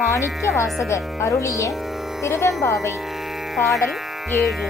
மாணிக்க வாசகர் அருளிய திருவெம்பாவை பாடல் ஏழு.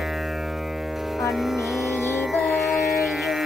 அன்னே இவையும்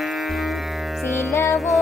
சிலவோ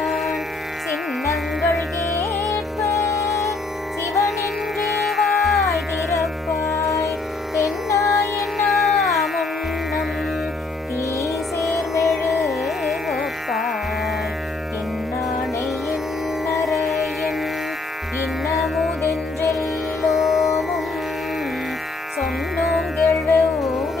சொன்னோம்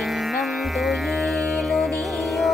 இன்னம் துயிலுதியோ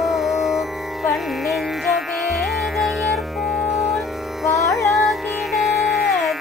பண்ணென்ற பேதையர் போல் வாழாகிட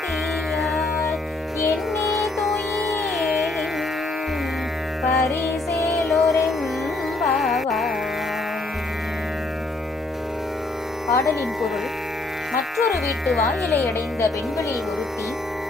தீயால் என்னே துயிலின் பரிசேலோரெம்பாவாய். பாடலின் பொருள் மற்றொரு வீட்டு வாயிலை அடைந்த பெண்களில் ஒருத்தி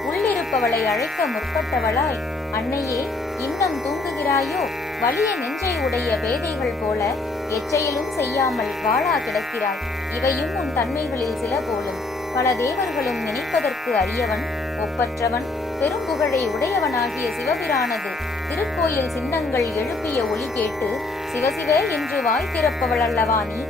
உள்ளிருப்பவளை அழைக்க முற்பட்டவளாய் அன்னையே இன்னம் தூங்குகிறாயோ? வலிய நெஞ்சை உடைய பேதைகள் போல எச்சையிலும் செய்யாமல் வாழா கிடக்கிறாய். இவையும் உன் தன்மைகளில் சில போலும். பல தேவர்களும் நினைப்பதற்கு அரியவன் ஒப்பற்றவன் பெரும்புகழை உடையவனாகிய சிவபிரானது. திருக்கோயில் சின்னங்கள் எழுப்பிய ஒலி கேட்டு சிவசிவ என்று வாய் திறப்பவள் அல்லவா நீ?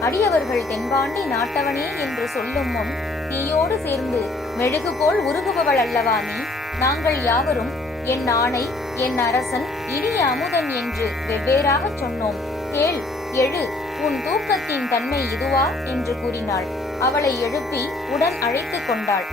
அடியவர்கள் தென்பாண்டி நாட்டவனே என்று சொல்லும் முன் தீயோடு சேர்ந்து மெழுகு போல் உருகுபவள் அல்லவா நீ? நாங்கள் யாவரும் என் ஆணை என் அரசன் இனிய அமுதன் என்று வெவ்வேறாகச் சொன்னோம். கேள் எழு உன் தூக்கத்தின் தன்மை இதுவா? என்று கூறினாள். அவளை எழுப்பி உடன் அழைத்துக் கொண்டாள்.